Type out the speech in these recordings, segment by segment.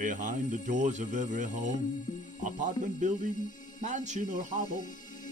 behind the doors of every home. Apartment building, mansion or hovel,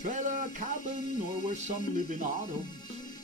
trailer or cabin, or where some live in autos.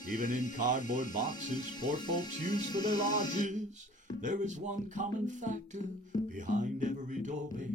Even in cardboard boxes poor folks use for their lodges. There is one common factor behind every doorway.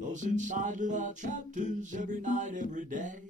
Those inside live out chapters every night, every day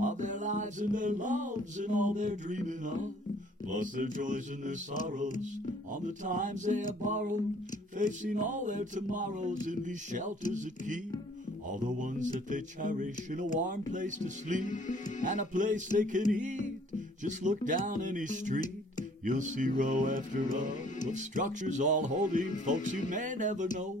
of their lives and their loves and all they're dreaming of. Plus their joys and their sorrows on the times they have borrowed, facing all their tomorrows in these shelters that keep all the ones that they cherish in a warm place to sleep and a place they can eat. Just look down any street, you'll see row after row of structures all holding folks you may never know.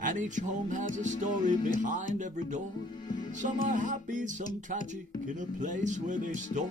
And each home has a story behind every door. Some are happy, some tragic, in a place where they store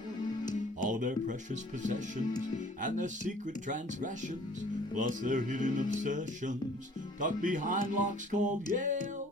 all their precious possessions and their secret transgressions, plus their hidden obsessions, tucked behind locks called Yale.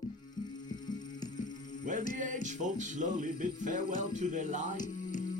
Where the aged folks slowly bid farewell to their life,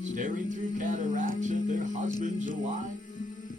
staring through cataracts at their husbands or wife.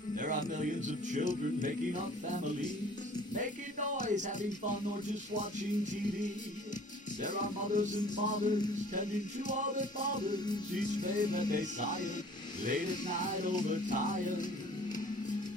There are millions of children making up families, making noise, having fun, or just watching TV. There are mothers and fathers tending to all their fathers, each babe that they sired, late at night over overtired.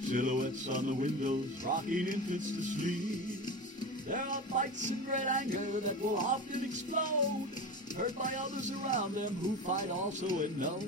Silhouettes on the windows, rocking infants to sleep. There are fights and great anger that will often explode, hurt by others around them who fight also and know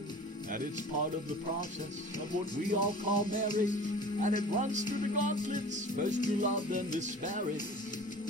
that it's part of the process of what we all call marriage, and it runs through the gauntlets, first you love, then this marriage.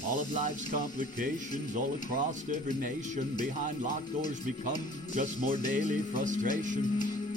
All of life's complications all across every nation behind locked doors become just more daily frustration.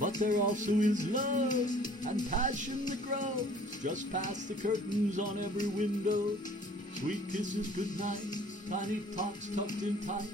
But there also is love and passion that grows just past the curtains on every window. Sweet kisses goodnight, tiny talks tucked in tight.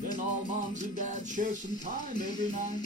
Then all moms and dads share some time every night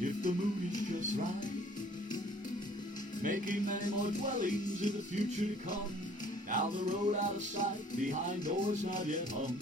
if the mood is just right. Making many more dwellings in the future to come. Down the road out of sight, behind doors not yet hung.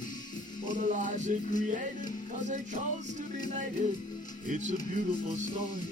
For the lives they created, cause they chose to be mated. It's a beautiful story,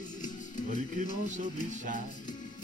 but it can also be sad.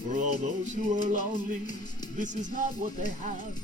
For all those who are lonely, this is not what they have.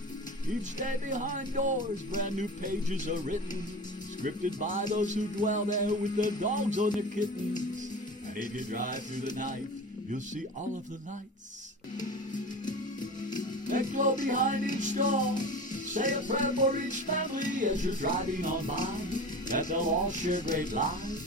Each day behind doors, brand new pages are written, scripted by those who dwell there with their dogs or their kittens. And if you drive through the night, you'll see all of the lights that glow behind each door. Say a prayer for each family as you're driving on by, that they'll all share great lives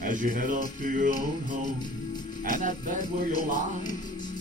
as you head off to your own home and that bed where you'll lie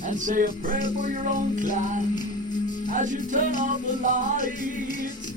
and say a prayer for your own clan as you turn off the lights.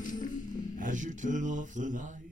As you turn off the lights.